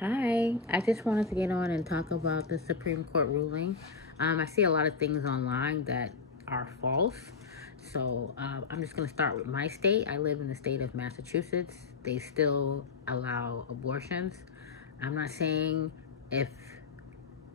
Hi, I just wanted to get on and talk about the Supreme Court ruling. Um, I see a lot of things online that are false. So uh, I'm just going to start with my state. I live in the state of Massachusetts. They still allow abortions. I'm not saying if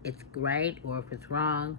it's right or if it's wrong.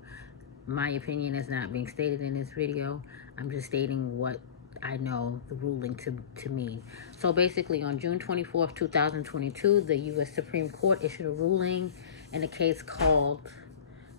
My opinion is not being stated in this video. I'm just stating what I know the ruling to, to mean. So basically on June 24th, 2022, the U.S. Supreme Court issued a ruling in a case called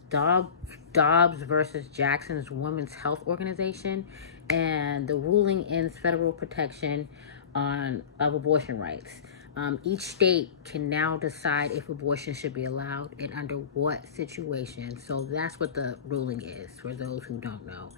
Dobbs, Dobbs versus Jackson's Women's Health Organization. And the ruling ends federal protection on of abortion rights. Um, each state can now decide if abortion should be allowed and under what situation. So that's what the ruling is for those who don't know.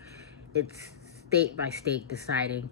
It's state by state deciding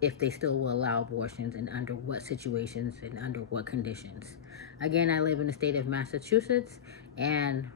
if they still will allow abortions and under what situations and under what conditions. Again, I live in the state of Massachusetts and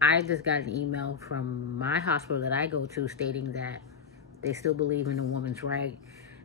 I just got an email from my hospital that I go to stating that they still believe in a woman's right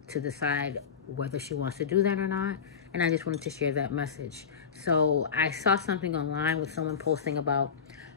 to decide whether she wants to do that or not. And I just wanted to share that message. So I saw something online with someone posting about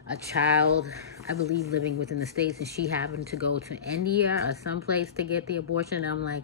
a child, I believe, living within the States, and she happened to go to India or someplace to get the abortion. And I'm like,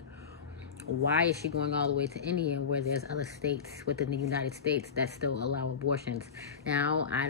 why is she going all the way to India where there's other states within the United States that still allow abortions? Now, I,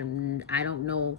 I don't know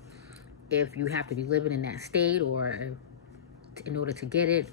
if you have to be living in that state or in order to get it.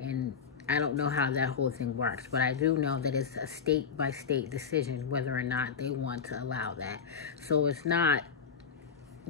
And I don't know how that whole thing works, but I do know that it's a state by state decision whether or not they want to allow that. So it's not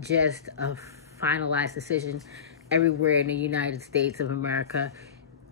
just a finalized decision everywhere in the United States of America.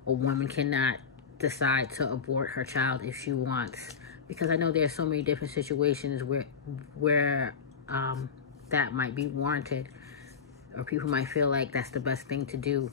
A woman cannot decide to abort her child if she wants, because I know there are so many different situations where where um, that might be warranted, or people might feel like that's the best thing to do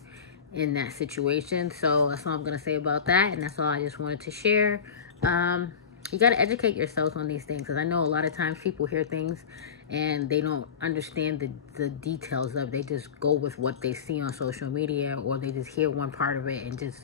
in that situation. So that's all I'm gonna say about that, and that's all I just wanted to share. Um, you got to educate yourself on these things because I know a lot of times people hear things and they don't understand the, the details of. They just go with what they see on social media or they just hear one part of it and just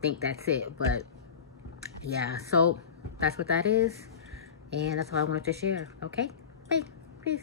think that's it. But yeah, so that's what that is. And that's all I wanted to share. Okay? Bye. Peace.